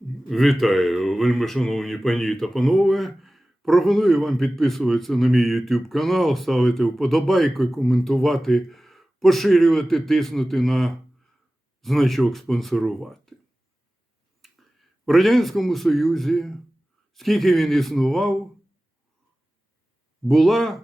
Вітаю, вельми шановні пані та панове. Пропоную вам підписуватися на мій YouTube канал, ставити вподобайку, коментувати, поширювати, тиснути на значок спонсорувати. В Радянському Союзі, скільки він існував, була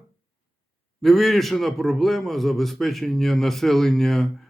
невирішена проблема забезпечення населення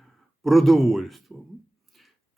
продовольством.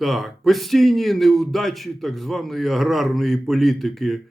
Так, постійні неудачі так званої аграрної політики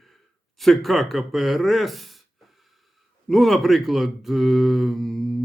ЦК КПРС, ну, наприклад, е,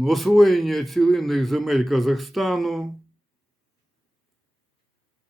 освоєння цілинних земель Казахстану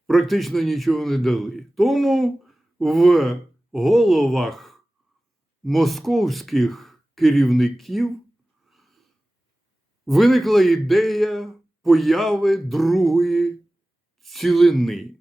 практично нічого не дали. Тому в головах московських керівників виникла ідея появи другої цілини.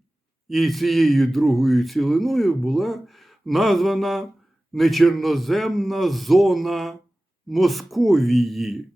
І цією другою цілиною була названа нечерноземна зона Московії.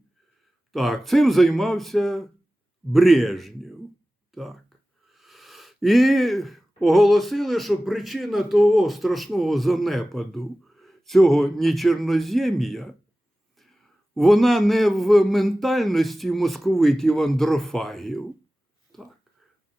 Так, цим займався Брежнєв. Так. І оголосили, що причина того страшного занепаду цього нічернозем'я, вона не в ментальності московитів андрофагів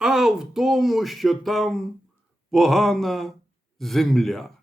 а в тому, що там погана земля.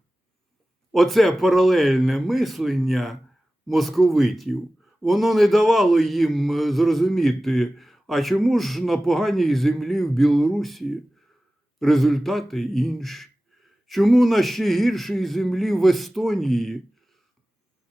Оце паралельне мислення московитів, воно не давало їм зрозуміти, а чому ж на поганій землі в Білорусі результати інші? Чому на ще гіршій землі в Естонії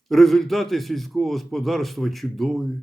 результати сільського господарства чудові?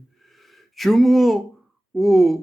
Чому у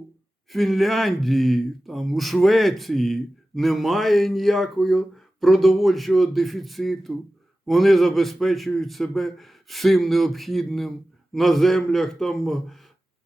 Фінляндії, там, у Швеції немає ніякого продовольчого дефіциту. Вони забезпечують себе всім необхідним на землях там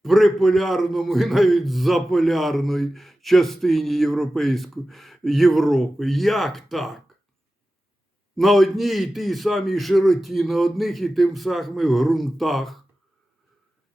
приполярному і навіть заполярної частині Європейської Європи. Як так? На одній і тій самій широті, на одних і тим самих ґрунтах,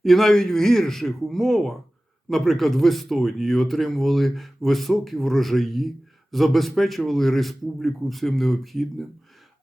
і навіть в гірших умовах наприклад, в Естонії отримували високі врожаї, забезпечували республіку всім необхідним.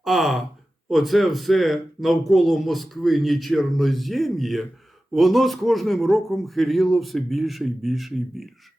А оце все навколо Москви ні Чорнозем'є, воно з кожним роком хиріло все більше і більше і більше.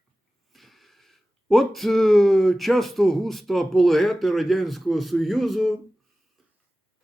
От е, часто густо апологети Радянського Союзу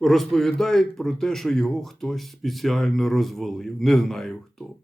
розповідають про те, що його хтось спеціально розвалив. Не знаю хто.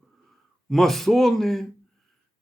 Масони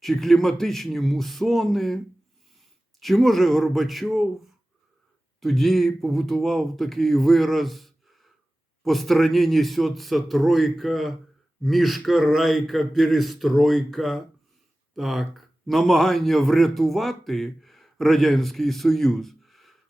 чи кліматичні мусони, чи, може, Горбачов тоді побутував такий вираз по страні несеться тройка, мішка, райка, перестройка. Так, намагання врятувати Радянський Союз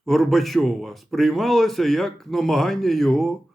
Горбачова сприймалося як намагання його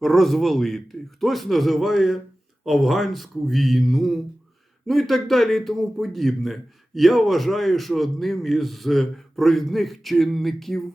розвалити. Хтось називає афганську війну ну і так далі, і тому подібне. Я вважаю, що одним із е, провідних чинників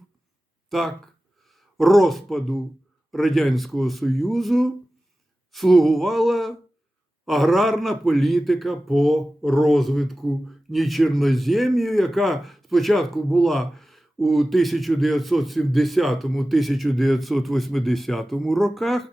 так, розпаду Радянського Союзу слугувала аграрна політика по розвитку Нічернозем'ю, яка спочатку була у 1970-1980 роках,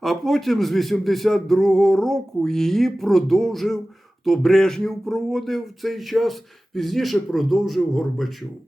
а потім з 82-го року її продовжив то Брежнєв проводив в цей час, пізніше продовжив Горбачов.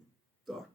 Так.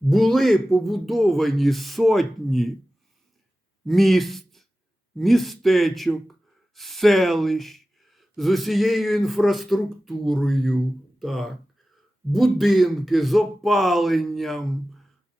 Були побудовані сотні міст, містечок, селищ з усією інфраструктурою, так, будинки з опаленням,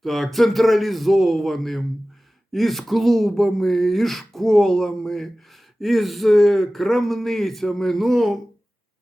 так, централізованим, із клубами, і школами із е, крамницями. Ну,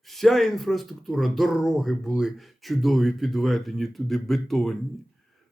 вся інфраструктура, дороги були чудові підведені туди, бетонні.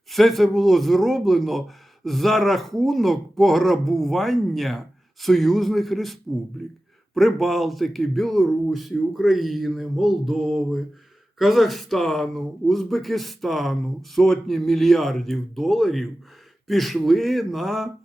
Все це було зроблено за рахунок пограбування союзних республік Прибалтики, Білорусі, України, Молдови, Казахстану, Узбекистану. Сотні мільярдів доларів пішли на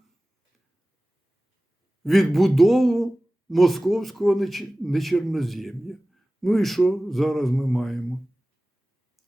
відбудову московського нечернозем'я. Ну і що зараз ми маємо?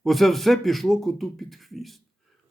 Оце все пішло коту під хвіст.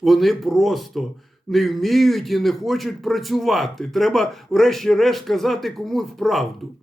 Вони просто не вміють і не хочуть працювати. Треба, врешті-решт, сказати кому вправду.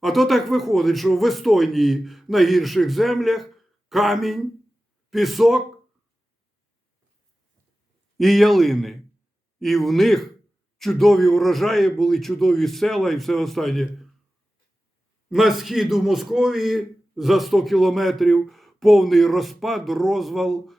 А то так виходить, що в Естонії на гірших землях камінь, пісок і ялини. І в них чудові врожаї були, чудові села і все останнє. На схід у Московії за 100 кілометрів повний розпад, розвал,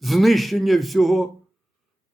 знищення всього.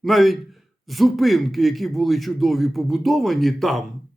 Навіть зупинки, які були чудові побудовані там,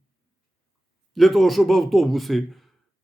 для того, щоб автобуси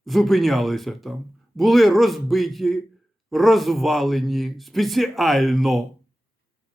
зупинялися там, були розбиті, розвалені спеціально.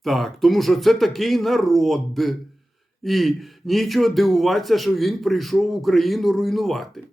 Так, тому що це такий народ. І нічого дивуватися, що він прийшов Україну руйнувати.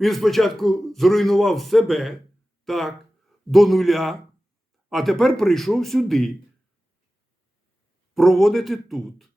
Він спочатку зруйнував себе так, до нуля, а тепер прийшов сюди проводити тут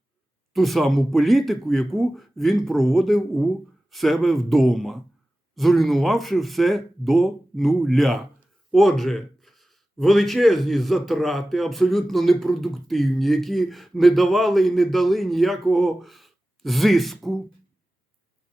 ту саму політику, яку він проводив у себе вдома, зруйнувавши все до нуля. Отже, величезні затрати, абсолютно непродуктивні, які не давали і не дали ніякого зиску.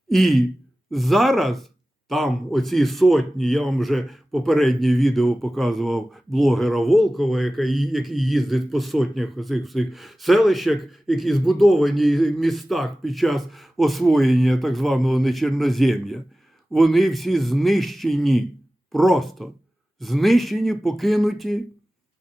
І зараз там оці сотні, я вам вже попереднє відео показував блогера Волкова, який їздить по сотнях оцих всіх селищах, які збудовані в містах під час освоєння так званого нечернозем'я. Вони всі знищені, просто знищені, покинуті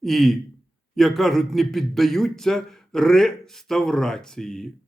і, як кажуть, не піддаються реставрації.